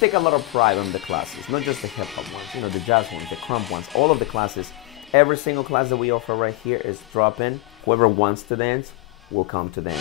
take a lot of pride on the classes, not just the hip hop ones, you know, the jazz ones, the krump ones, all of the classes. Every single class that we offer right here is drop in. Whoever wants to dance will come to dance.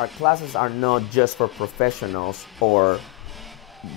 Our classes are not just for professionals or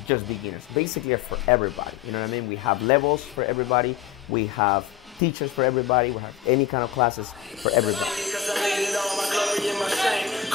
just beginners. Basically, for everybody. You know what I mean? We have levels for everybody. We have teachers for everybody. We have any kind of classes for everybody.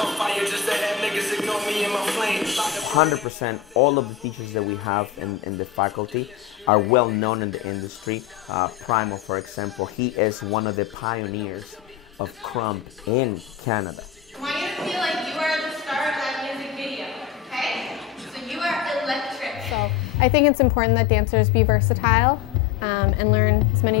Cause I made it all my glory and my shame. Caught fire just to have niggas ignore me and my flame. 100% all of the teachers that we have in, in the faculty are well known in the industry. Uh, Primo, for example, he is one of the pioneers of krump in Canada. I want you to feel like you are the star of that music video, okay? So you are electric. So I think it's important that dancers be versatile um, and learn as many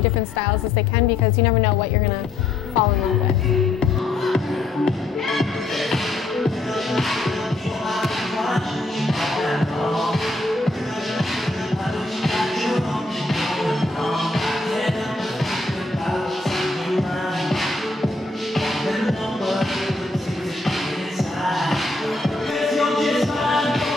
different styles as they can because you never know what you're gonna fall in love with.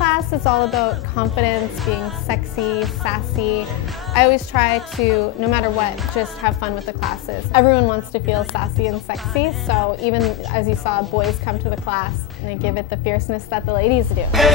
Class is all about confidence, being sexy, sassy. I always try to, no matter what, just have fun with the classes. Everyone wants to feel sassy and sexy, so even as you saw, boys come to the class and they give it the fierceness that the ladies do. I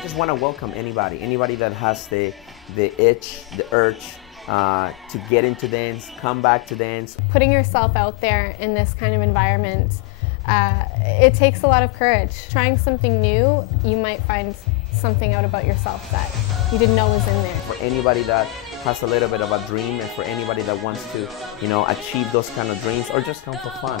just want to welcome anybody, anybody that has the, the itch, the urge uh, to get into dance, come back to dance. Putting yourself out there in this kind of environment, uh, it takes a lot of courage. Trying something new, you might find something out about yourself that you didn't know was in there. For anybody that has a little bit of a dream and for anybody that wants to, you know, achieve those kind of dreams or just come for fun.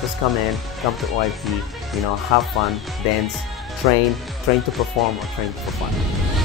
Just come in, come to OIP, you know, have fun, dance, train, train to perform or train for fun.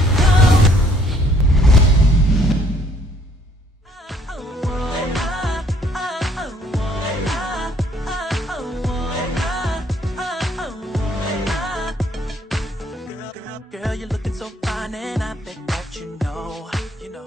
Girl, you're looking so fine and I think that you know, you know.